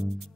Thank you.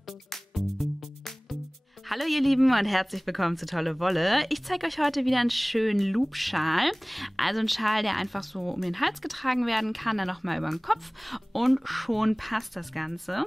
Hallo ihr Lieben und herzlich willkommen zu Tolle Wolle. Ich zeige euch heute wieder einen schönen Loop-Schal. Also ein Schal, der einfach so um den Hals getragen werden kann, dann nochmal über den Kopf und schon passt das Ganze.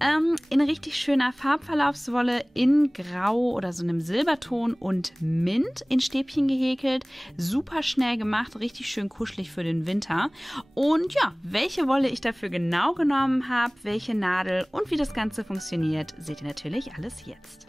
Ähm, in richtig schöner Farbverlaufswolle in Grau oder so einem Silberton und Mint in Stäbchen gehäkelt. Super schnell gemacht, richtig schön kuschelig für den Winter. Und ja, welche Wolle ich dafür genau genommen habe, welche Nadel und wie das Ganze funktioniert, seht ihr natürlich alles jetzt.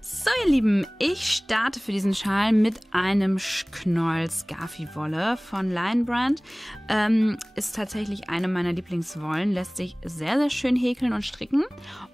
So, ihr Lieben, ich starte für diesen Schal mit einem Knoll Scarfi-Wolle von Lion Brand. Ähm, ist tatsächlich eine meiner Lieblingswollen, lässt sich sehr, sehr schön häkeln und stricken.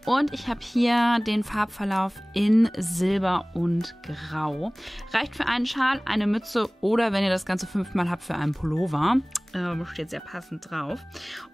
Und ich habe hier den Farbverlauf in Silber und Grau. Reicht für einen Schal, eine Mütze oder wenn ihr das Ganze fünfmal habt, für einen Pullover. Ähm, steht sehr passend drauf.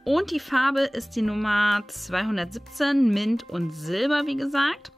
Und die Farbe ist die Nummer 217, Mint und Silber, wie gesagt.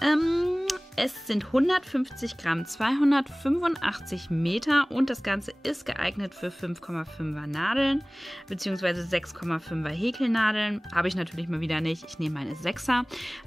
Ähm, es sind 150 Gramm, 285 Meter und das Ganze ist geeignet für 5,5er Nadeln bzw. 6,5er Häkelnadeln. Habe ich natürlich mal wieder nicht. Ich nehme meine 6er.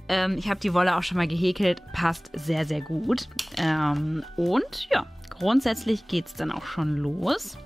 Ähm, ich habe die Wolle auch schon mal gehäkelt. Passt sehr, sehr gut. Ähm, und ja, grundsätzlich geht es dann auch schon los.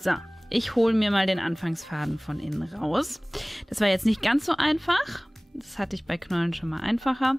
So, ich hole mir mal den Anfangsfaden von innen raus. Das war jetzt nicht ganz so einfach. Das hatte ich bei Knollen schon mal einfacher.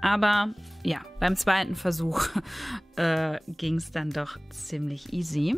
Aber ja, beim zweiten Versuch äh, ging es dann doch ziemlich easy.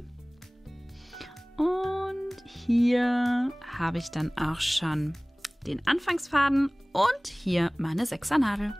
Und hier habe ich dann auch schon den Anfangsfaden und hier meine Sechsernadel.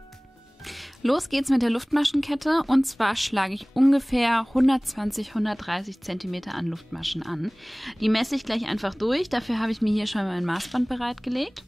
Los geht's mit der Luftmaschenkette und zwar schlage ich ungefähr 120, 130 cm an Luftmaschen an. Die messe ich gleich einfach durch, dafür habe ich mir hier schon mein Maßband bereitgelegt.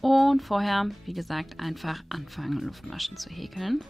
Und vorher, wie gesagt, einfach anfangen, Luftmaschen zu häkeln.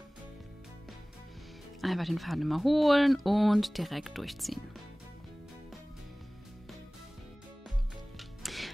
Einfach den Faden immer holen und direkt durchziehen.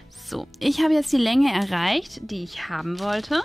So, ich habe jetzt die Länge erreicht, die ich haben wollte.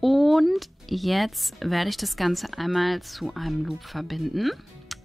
Und Jetzt werde ich das Ganze einmal zu einem Loop verbinden.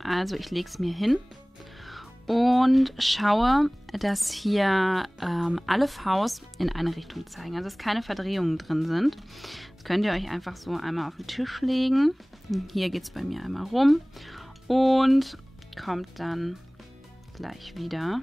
Also ich lege es mir hin und schaue, dass hier ähm, alle Vs in eine Richtung zeigen, also dass keine Verdrehungen drin sind. Das könnt ihr euch einfach so einmal auf den Tisch legen. Hier geht es bei mir einmal rum und kommt dann gleich wieder.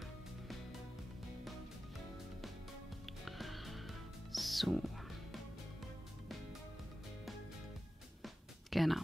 So. Genau.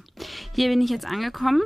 Hier bin ich jetzt angekommen.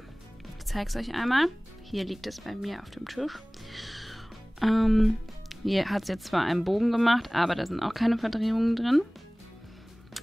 Ich zeige es euch einmal. Hier liegt es bei mir auf dem Tisch. Ähm, hier hat es jetzt zwar einen Bogen gemacht, aber da sind auch keine Verdrehungen drin.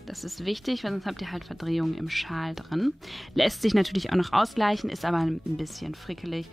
Das ist wichtig, weil sonst habt ihr halt Verdrehungen im Schal drin. Lässt sich natürlich auch noch ausgleichen, ist aber ein bisschen frickelig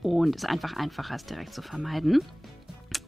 und ist einfach einfacher, es direkt zu vermeiden.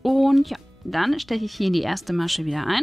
Und ja, dann steche ich hier in die erste Masche wieder ein,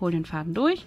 hole den Faden durch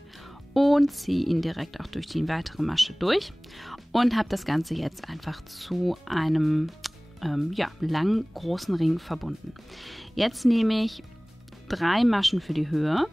und ziehe ihn direkt auch durch die weitere Masche durch und habe das Ganze jetzt einfach zu einem ähm, ja, langen, großen Ring verbunden. Jetzt nehme ich drei Maschen für die Höhe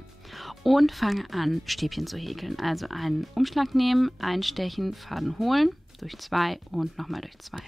und fange an, Stäbchen zu häkeln. Also einen Umschlag nehmen, einstechen, Faden holen, durch zwei und nochmal durch zwei.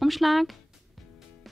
Umschlag,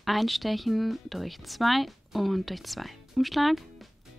einstechen, durch zwei und durch zwei. Umschlag,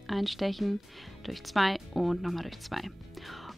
einstechen, durch zwei und nochmal durch zwei.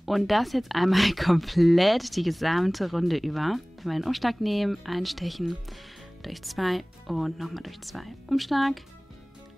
Und das jetzt einmal komplett die gesamte Runde über. Immer einen Umschlag nehmen, einstechen, durch zwei und nochmal durch zwei. Umschlag,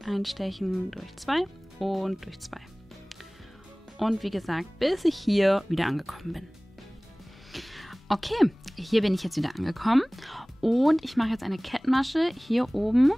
einstechen, durch zwei und durch zwei. Und wie gesagt, bis ich hier wieder angekommen bin. Okay, hier bin ich jetzt wieder angekommen und ich mache jetzt eine Kettmasche hier oben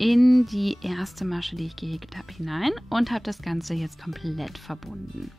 in die erste Masche, die ich gehäkelt habe, hinein und habe das Ganze jetzt komplett verbunden.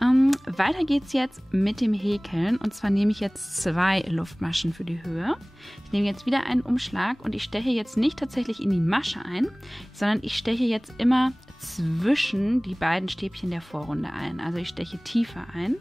Ähm, weiter es jetzt mit dem Häkeln und zwar nehme ich jetzt zwei Luftmaschen für die Höhe. Ich nehme jetzt wieder einen Umschlag und ich steche jetzt nicht tatsächlich in die Masche ein, sondern ich steche jetzt immer zwischen die beiden Stäbchen der Vorrunde ein. Also ich steche tiefer ein.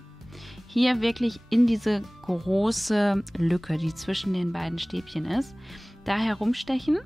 Hier wirklich in diese große Lücke, die zwischen den beiden Stäbchen ist, da herumstechen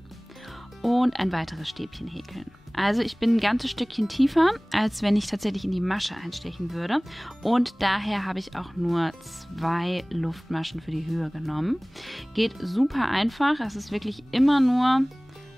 und ein weiteres Stäbchen häkeln. Also ich bin ein ganzes Stückchen tiefer, als wenn ich tatsächlich in die Masche einstechen würde. Und daher habe ich auch nur zwei Luftmaschen für die Höhe genommen. Geht super einfach. Es ist wirklich immer nur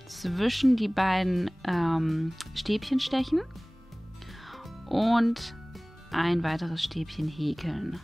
zwischen die beiden ähm, Stäbchen stechen und ein weiteres Stäbchen häkeln.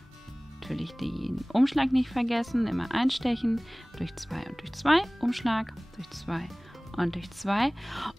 Natürlich den Umschlag nicht vergessen, immer einstechen, durch zwei und durch zwei, Umschlag, durch zwei und durch zwei.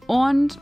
Und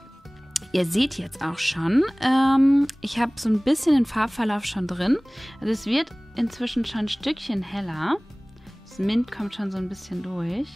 ihr seht jetzt auch schon, ähm, ich habe so ein bisschen den Farbverlauf schon drin. Also es wird inzwischen schon ein Stückchen heller. Das Mint kommt schon so ein bisschen durch.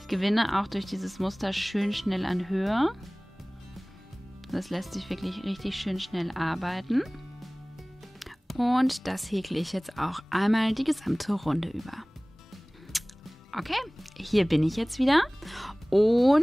Ich gewinne auch durch dieses Muster schön schnell an Höhe. Das lässt sich wirklich richtig schön schnell arbeiten. Und das häkle ich jetzt auch einmal die gesamte Runde über. Okay, hier bin ich jetzt wieder. Und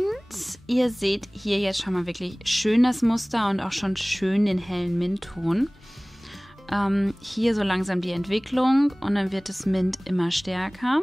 ihr seht hier jetzt schon mal wirklich schön das Muster und auch schon schön den hellen Mintton. Ähm, hier so langsam die Entwicklung und dann wird das Mint immer stärker.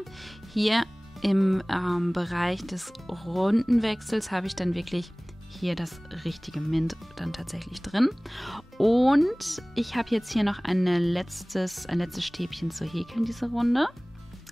Hier im ähm, Bereich des Rundenwechsels habe ich dann wirklich hier das richtige Mint dann tatsächlich drin. Und ich habe jetzt hier noch ein letztes, ein letztes Stäbchen zu häkeln, diese Runde.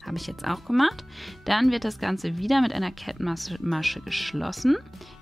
Habe ich jetzt auch gemacht. Dann wird das Ganze wieder mit einer Kettenmasche geschlossen.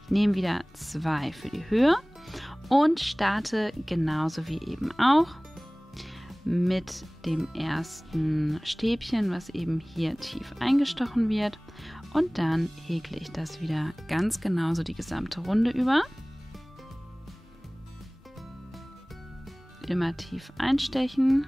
Ich nehme wieder zwei für die Höhe und starte genauso wie eben auch mit dem ersten Stäbchen, was eben hier tief eingestochen wird. Und dann häkle ich das wieder ganz genauso die gesamte Runde über. Immer tief einstechen.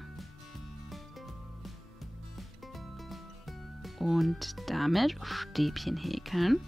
Und damit Stäbchen häkeln.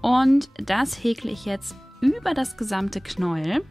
Und das häkle ich jetzt über das gesamte Knäuel.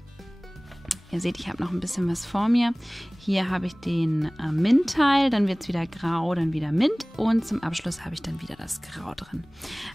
Ihr seht, ich habe noch ein bisschen was vor mir. Hier habe ich den äh, Mint-Teil, dann wird es wieder grau, dann wieder Mint und zum Abschluss habe ich dann wieder das Grau drin.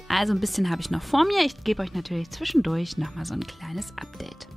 Also ein bisschen habe ich noch vor mir. Ich gebe euch natürlich zwischendurch nochmal so ein kleines Update.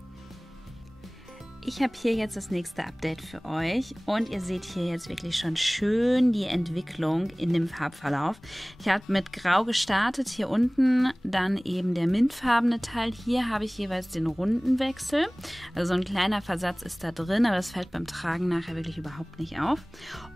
Ich habe hier jetzt das nächste Update für euch und ihr seht hier jetzt wirklich schon schön die Entwicklung in dem Farbverlauf. Ich habe mit Grau gestartet, hier unten dann eben der mintfarbene Teil. Hier habe ich jeweils den runden Wechsel. Also so ein kleiner Versatz ist da drin, aber das fällt beim Tragen nachher wirklich überhaupt nicht auf.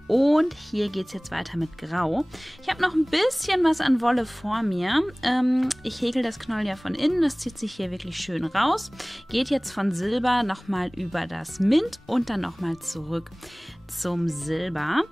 Und hier geht es jetzt weiter mit Grau. Ich habe noch ein bisschen was an Wolle vor mir. Ähm, ich häkel das Knoll ja von innen, das zieht sich hier wirklich schön raus. Geht jetzt von Silber nochmal über über das Mint und dann nochmal zurück zum Silber.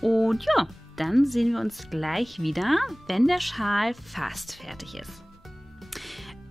Und ja, dann sehen wir uns gleich wieder, wenn der Schal fast fertig ist.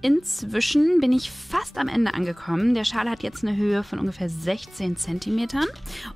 Inzwischen bin ich fast am Ende angekommen. Der Schal hat jetzt eine Höhe von ungefähr 16 cm.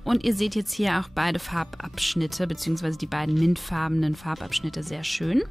Und ihr seht jetzt hier auch beide Farbabschnitte, beziehungsweise die beiden mintfarbenen Farbabschnitte sehr schön.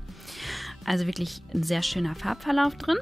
Also wirklich ein sehr schöner Farbverlauf drin.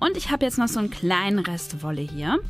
Und ich habe jetzt noch so einen kleinen Rest Wolle hier.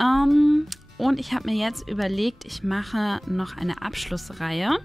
Ähm, und ich habe mir jetzt überlegt, ich mache noch eine Abschlussreihe.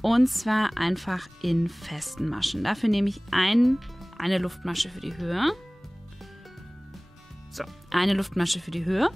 Und zwar einfach in festen Maschen. Dafür nehme ich ein, eine Luftmasche für die Höhe. So, eine Luftmasche für die Höhe.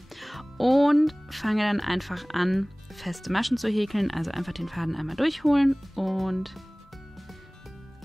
Und fange dann einfach an, feste Maschen zu häkeln. Also einfach den Faden einmal durchholen und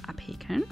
abhäkeln.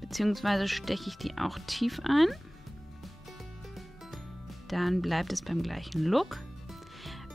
Beziehungsweise steche ich die auch tief ein. Dann bleibt es beim gleichen Look.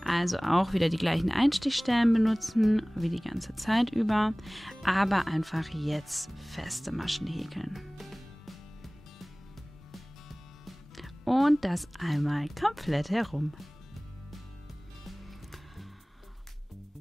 Also auch wieder die gleichen Einstichstellen benutzen, wie die ganze Zeit über, aber einfach jetzt feste Maschen häkeln. Und das einmal komplett herum.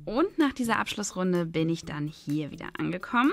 Und nach dieser Abschlussrunde bin ich dann hier wieder angekommen.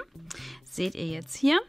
Seht ihr jetzt hier?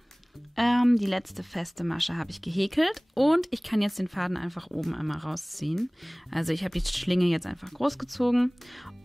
Ähm, die letzte feste Masche habe ich gehäkelt und ich kann jetzt den Faden einfach oben einmal rausziehen. Also ich habe die Schlinge jetzt einfach groß gezogen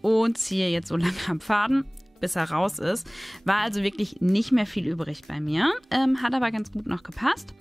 und ziehe jetzt so lange am Faden, bis er raus ist. War also wirklich nicht mehr viel übrig bei mir, ähm, hat aber ganz gut noch gepasst.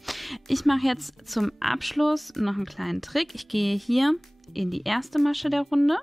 Ich mache jetzt zum Abschluss noch einen kleinen Trick. Ich gehe hier in die erste Masche der Runde,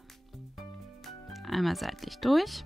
einmal seitlich durch,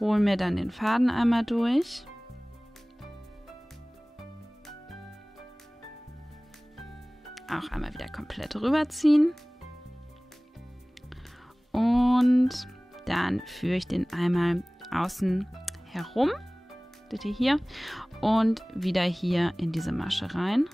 hole mir dann den Faden einmal durch auch einmal wieder komplett rüberziehen. Und dann führe ich den einmal außen herum, bitte hier, und wieder hier in diese Masche rein,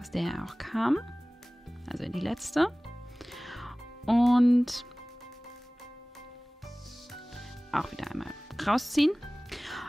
aus der er auch kam, also in die letzte. Und auch wieder einmal rausziehen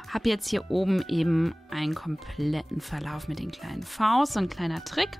Habe jetzt hier oben eben einen kompletten Verlauf mit den kleinen Vs, so ein kleiner Trick.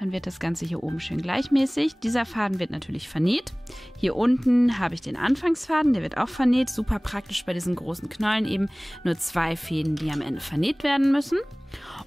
Dann wird das Ganze hier oben schön gleichmäßig. Dieser Faden wird natürlich vernäht. Hier unten habe ich den Anfangsfaden, der wird auch vernäht. Super praktisch bei diesen großen Knollen eben. Nur zwei Fäden, die am Ende vernäht werden müssen.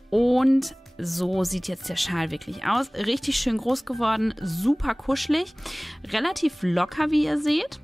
Und so sieht jetzt der Schal wirklich aus. Richtig schön groß geworden, super kuschelig, relativ locker, wie ihr seht.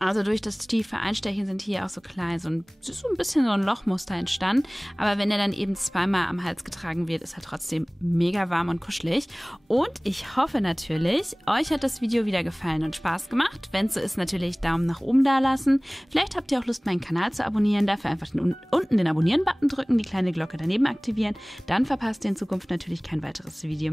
Also durch das tiefe Einstechen sind hier auch so klein, so ein, so ein bisschen so ein Lochmuster entstanden. Aber wenn er dann eben zweimal am Hals getragen wird, ist er trotzdem mega warm und kuschelig. Und ich hoffe natürlich, euch hat das Video wieder gefallen und Spaß gemacht. Wenn es so ist, natürlich Daumen nach oben da lassen. Vielleicht habt ihr auch Lust, meinen Kanal zu abonnieren. Dafür einfach den, unten den Abonnieren-Button drücken, die kleine Glocke daneben aktivieren. Dann verpasst ihr in Zukunft natürlich kein weiteres Video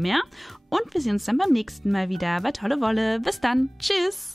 mehr. Und wir sehen uns dann beim nächsten Mal wieder bei Tolle Wolle. Bis dann. Tschüss.